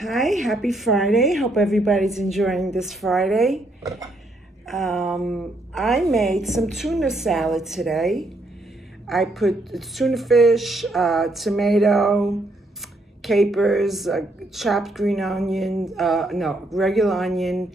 Hi, happy Friday. Hope everybody's enjoying this Friday. Um, I made some tuna salad today. I put tuna fish, uh, tomato, capers, uh, chopped green onion, uh, no, regular onion,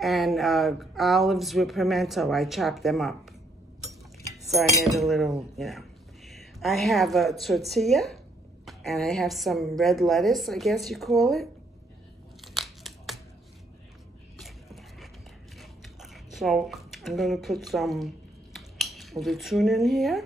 and uh, olives with pimento. I chopped them up. So I made a little, you know. I have a tortilla, and I have some red lettuce, I guess you call it. So I'm gonna put some of the tuna in here.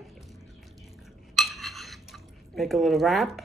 Make a little wrap.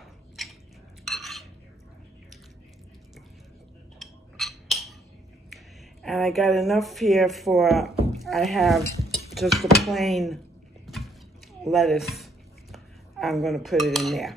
And I got enough here for, I have just a plain lettuce. I'm gonna put it in there.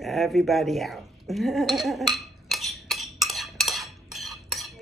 Everybody out.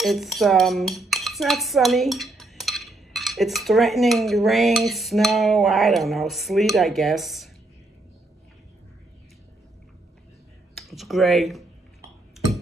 it's, um, it's not sunny. It's threatening rain, snow, I don't know, sleet, I guess. It's gray. But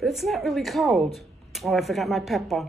it's not really cold. Oh, I forgot my pepper.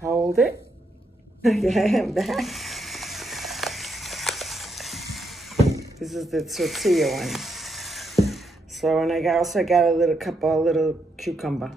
Hold it. okay, I'm back. This is the tortilla one. So, and I also got a little cup of a little cucumber.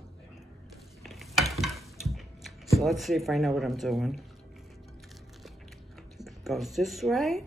So let's see if I know what I'm doing. It Goes this way.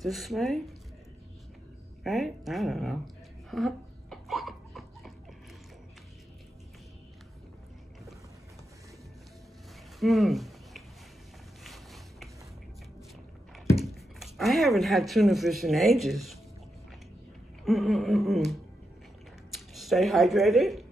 This way. Right? I don't know. Huh? Hmm. I haven't had tuna fish in ages. Mm-mm-mm-mm. Stay hydrated.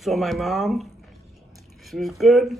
So my mom, she was good.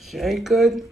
She ain't good.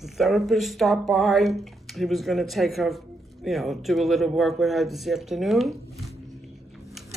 The therapist stopped by. He was gonna take her, you know, do a little work with her this afternoon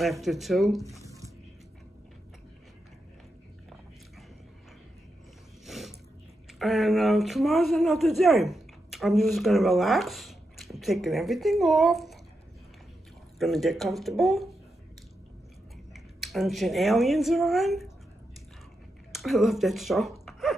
after two. And uh, tomorrow's another day. I'm just gonna relax. I'm taking everything off. Gonna get comfortable. Ancient Aliens are on. I love that show.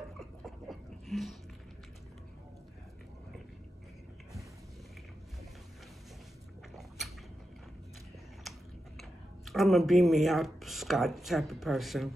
I'm a beam me up Scott type of person.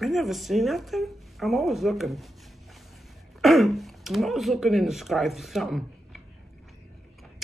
I never see nothing. I'm always looking. I'm always looking in the sky for something.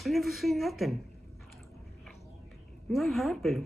I never see nothing. I'm not happy.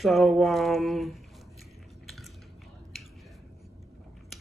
So, um,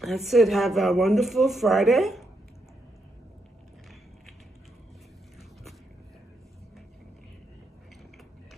that's it. Have a wonderful Friday.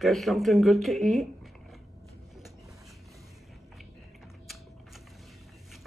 Get something good to eat.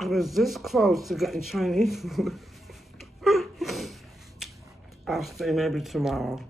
I was this close to getting Chinese food. I'll see maybe tomorrow.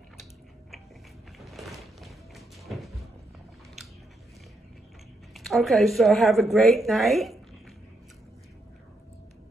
Okay, so have a great night.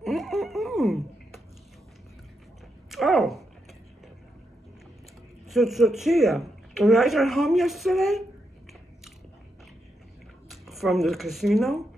Mm-mm-mm. Oh. So tortilla. When I got home yesterday from the casino,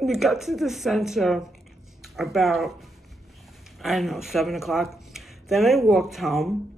we got to the center about, I don't know, 7 o'clock. Then I walked home.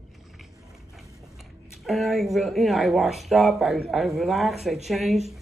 And I, you know, I washed up, I, I relaxed, I changed.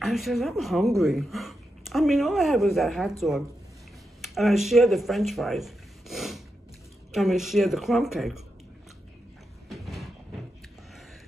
I said, I'm hungry. I mean, all I had was that hot dog. And I shared the french fries. I mean, shared the crumb cake.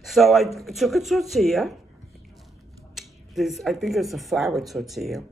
So I took a tortilla. This, I think it's a flour tortilla.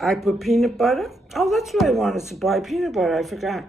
I put peanut butter. Oh, that's what I wanted to buy, peanut butter. I forgot.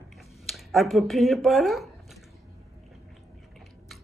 I put peanut butter.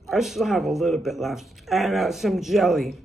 I still have a little bit left. And uh, some jelly.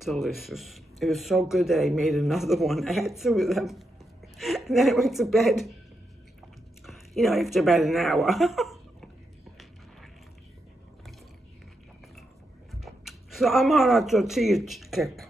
Delicious. It was so good that I made another one. I had two of them. And then I went to bed. you know, after about an hour. so I'm on a tortilla kick.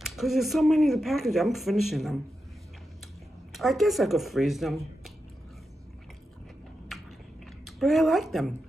Because there's so many in the package, I'm finishing them. I guess I could freeze them. But I like them.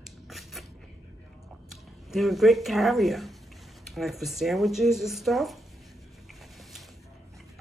They're a great carrier. Like for sandwiches and stuff.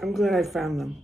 I'm glad I found them.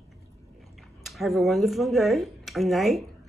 Have a wonderful day, a night.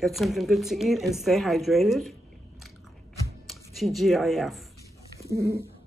Get something good to eat and stay hydrated. TGIF. Mm-hmm.